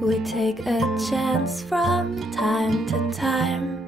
we take a chance from time to time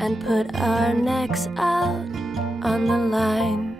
and put our necks out on the line.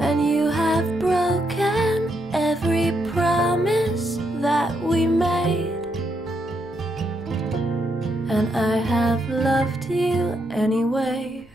And you have broken every promise that we made. And I have loved you anyway.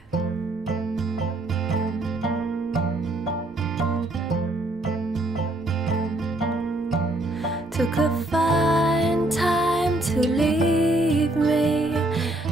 Took a fine time to leave me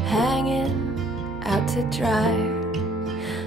hanging out to dry.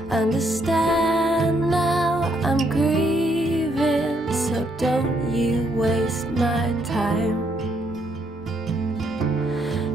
Understand now I'm grieving, so don't you waste my time.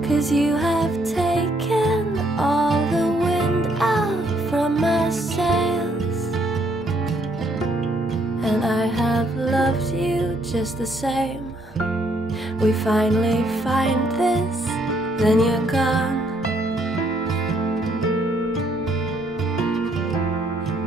Cause you have taken all the wind out from my sails. And I have just the same. We finally find this, then you're gone.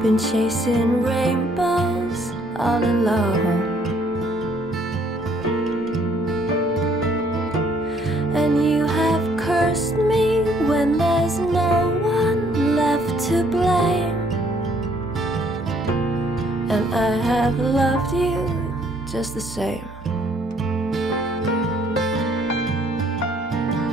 Been chasing rainbows all alone. And you have cursed me when there's no one left to blame. And I have loved you just the same.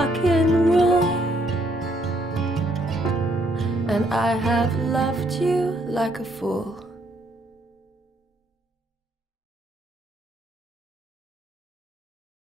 Fucking rule. And I have loved you like a fool.